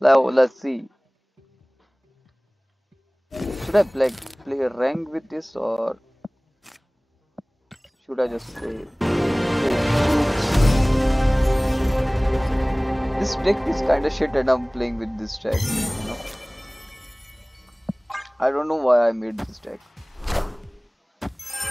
Now let's see. Should I play play rank with this or should I just play? This deck is kinda shit and I'm playing with this deck. I don't know why I made this deck.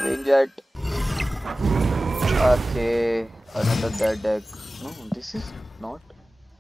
Range at Okay, another that deck. No, this is not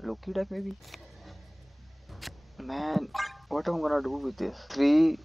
Loki deck maybe. Man, what am I gonna do with this? Three,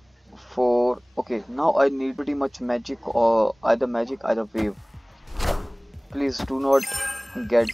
four. Okay, now I need pretty much Magik or either Magik, either wave. Please do not get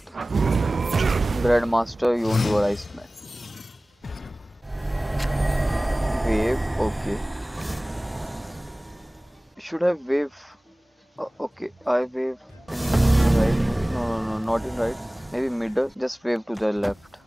Grandmaster Yondu or Iceman. Wave, okay. Should I wave? Uh, okay, I wave right. No, no, no, not in right. Maybe middle. Just wave to the left.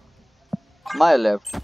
My left.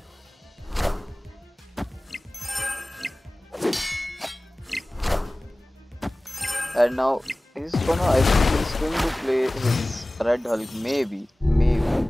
And now he's gonna. I think he's going to play his Red Hulk. Maybe, maybe.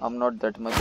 I'm not that much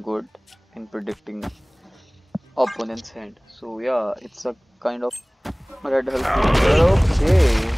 good in predicting opponent's hand. So yeah, it's a kind of Red Hulk. Okay.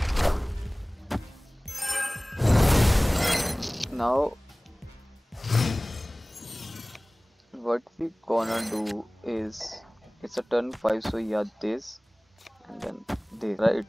Now what we gonna do is it's a turn 5 so yeah this and then this right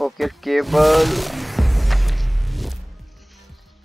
okay cable.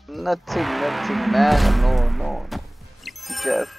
Nothing nothing man. No no. Just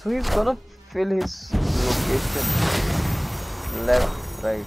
so he's gonna fill his location left right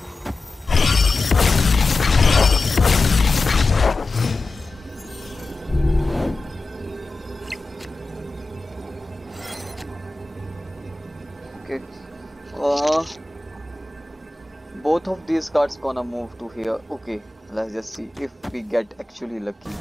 both of these cards gonna move to here. Okay let's just see if we get actually lucky.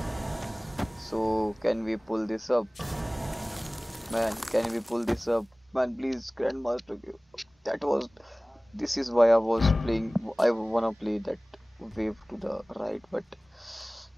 So can we pull this up? Man can we pull this up? Man please grandmaster that was this is why i was playing i wanna play that wave to the right but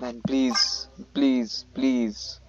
man please please please.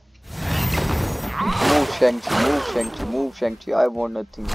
Move Shang-Chi, move Shang-Chi, move Shang-Chi, I want nothing.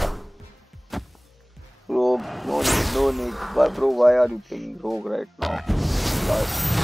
No need, no need. Why, bro, why are you playing Rogue right now? Gosh.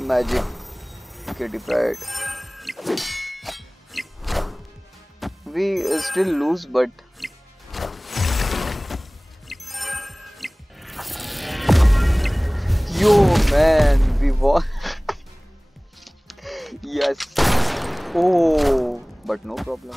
Magik, Kitty Pryde. We still lose, but yo, man, we won. yes. Oh, but no problem.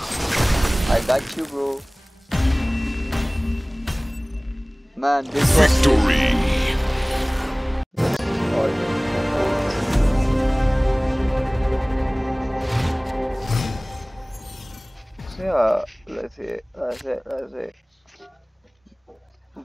I got you, bro. Man, this was Victory! So yeah, uh, let's say, let's say, let's say.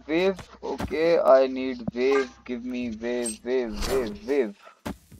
Wave, okay, I need wave, give me wave, wave, wave, wave.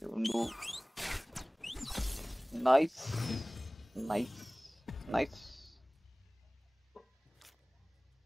You do. Nice, nice, nice.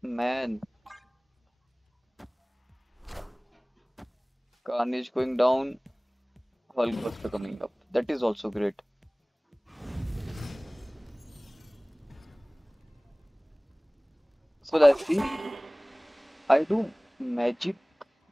Man. Carnage going down, Hulkbuster coming up. That is also great. So let's see. I do Magik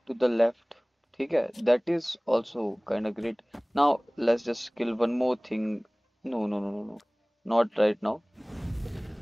to the left. Okay, that is also kind of great. Now let's just kill one more thing. No, no, no, no, no, not right now.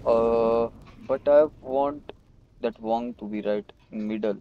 Uh, but I want that Wong to be right middle,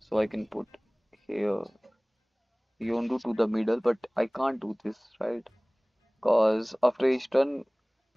so I can put here Yondu to the middle. But I can't do this, right? Cause after each turn,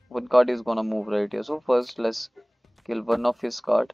one card is gonna move right here. So first, let's kill one of his card.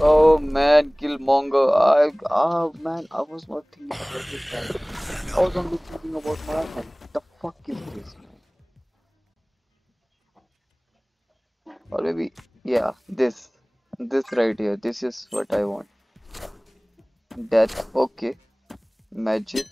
Oh man, Killmonger. I ah man, I was not thinking about this. I was only thinking about my. The fuck is this? Or maybe yeah, this. This right here. This is what I want. Death, okay. Magik.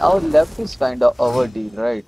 Our left is kinda our deal, right?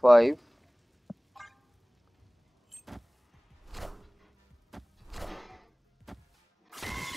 five.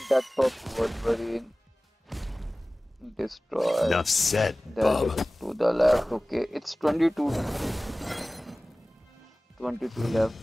That of Wolverine. Destroy. Enough said, it's to the left. Okay, it's 22. 22 left.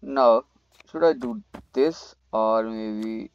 Now, should I do this or maybe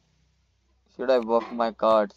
should I work my cards?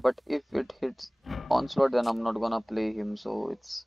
But if it hits onslaught, then I'm not gonna play him, so it's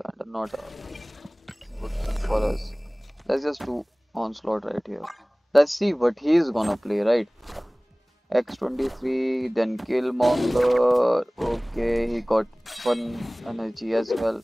kinda not a good thing for us. Let's just do onslaught right here. Let's see what he's gonna play, right? X23, then Killmonger. Okay, he got fun energy as well.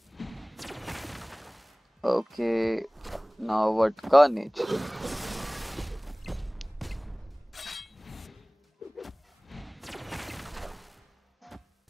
Okay, now what? Carnage.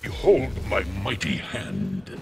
Behold my mighty hand.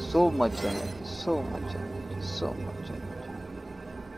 So much energy, so much energy, so much energy.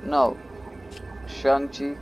Now, Shang-Chi.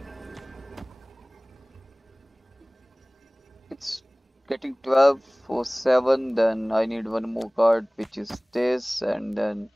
It's getting 12 for 7, then I need one more card, which is this, and then.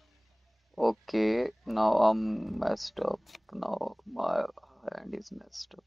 Okay, now I'm messed up. Now my hand is messed up.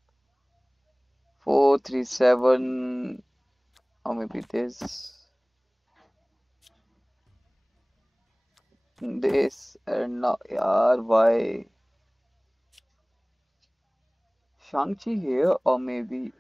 4, 3, 7, or maybe this. This and now, yaar, why? Shang-Chi here, or maybe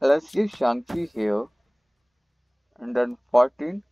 let's give Shang-Chi here, and then 14,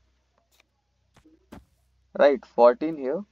right? 14 here,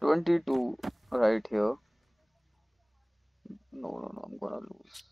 22 right here. No, no, no, I'm gonna lose.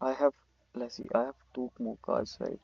I have, let's see, I have two more cards, right?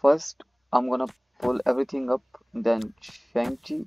First, I'm gonna pull everything up, then Shang-Chi,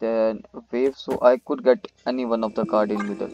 then Wave, so I could get any one of the card in middle.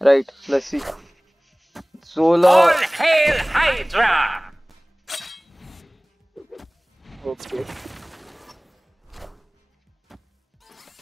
Right, let's see. Zola. hail Hydra! Okay.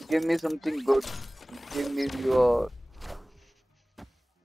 Give me something good. Give me your.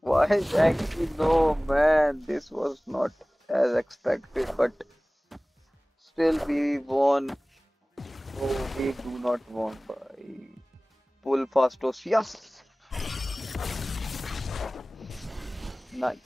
Why actually no man? This was not as expected, but still we won. Oh, we do not want by pull Phastos. Yes. Nice.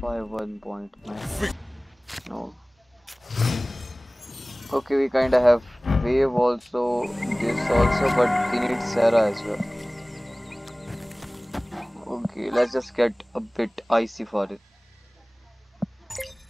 By one point. No. Okay, we kinda have wave also, this also, but we need Sarah as well. Okay, let's just get a bit icy for it.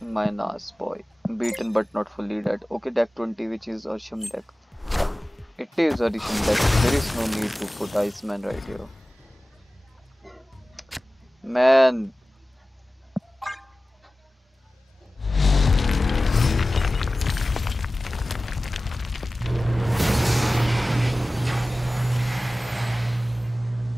My Nas boy. Beaten but not fully dead. Okay, deck 20, which is Arsham deck. It is Arsham deck. There is no need to put Iceman right here. Man,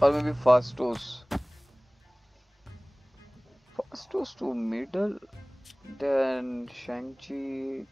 or maybe Phastos. Phastos to middle, then Shang-Chi,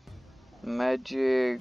Magik.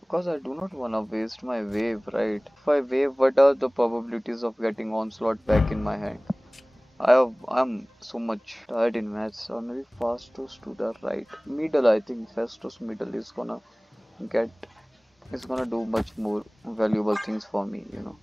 Because I do not want to waste my wave, right? If I wave, what are the probabilities of getting onslaught back in my hand? I have, I'm so much tired in maths, or maybe Phastos to the right. Middle, I think Phastos middle is gonna get, is gonna do much more valuable things for me, you know.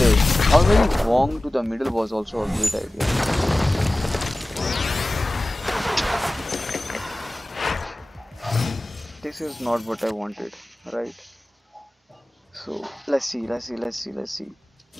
Or maybe Wong to the middle was also a great idea. This is not what I wanted, right? So let's see, let's see, let's see, let's see.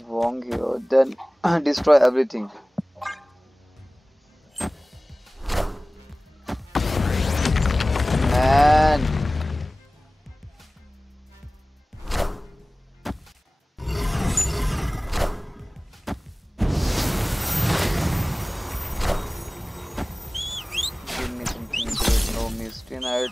Wong here, then destroy everything.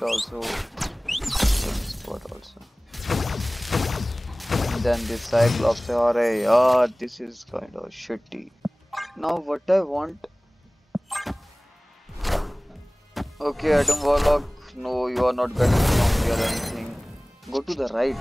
Knight also. Spot also. then this Cyclops. Alright, yeah, this is kind of shitty. Now, what I want. Okay, Adam Warlock. No, you are not getting from here or anything. Go to the right.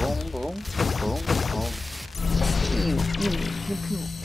Boom, boom, boom, boom. Pew, pew, pew, pew.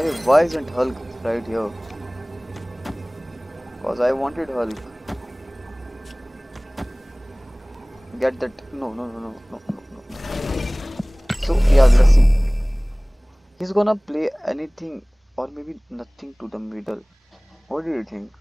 Hey, why isn't Hulk right here? Cause I wanted Hulk. Get that? No, no, no, no, no, no, no. So yeah, let's see. He's gonna play anything or maybe nothing to the middle. What do you think?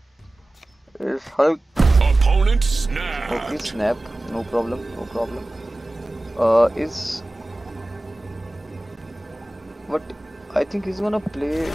Is Hulk Opponent snap. okay? Snap, no problem, no problem. Uh, is what I think he's gonna play.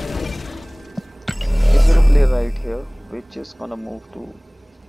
He's gonna play right here, which is gonna move to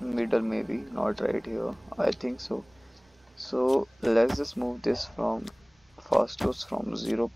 middle maybe, not right here. I think so. So let's just move this from fastest from zero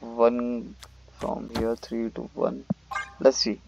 one from here three to one. Let's see.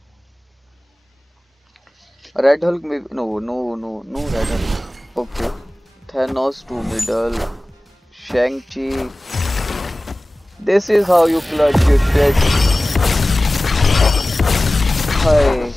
Red Hulk maybe no no no no Red Hulk. Okay. Thanos to middle. Shang Chi. This is how you clutch your shit. Hi.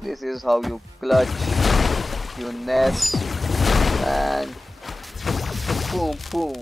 This is how you clutch. You nest and boom boom.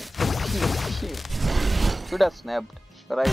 Should have snapped, right?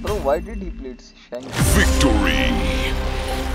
Bro, why did he play Shang? Victory.